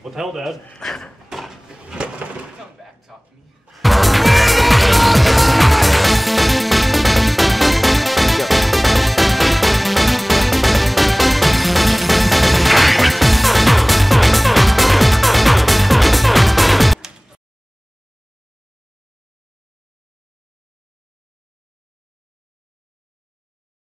What the hell, Dad?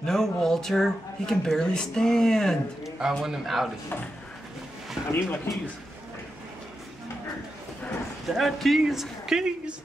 No, Walter. He can barely stand. I want him out of here. I need my keys. Dad, keys, keys.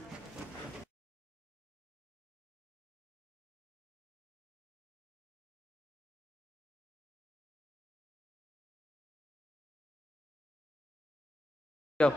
Go.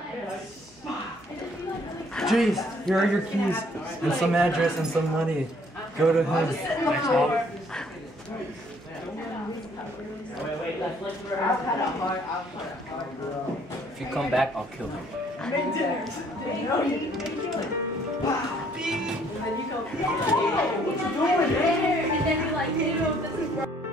Jace, here are your keys and some address and some money. Go to him. Thanks, Mom. If you come back, I'll kill him.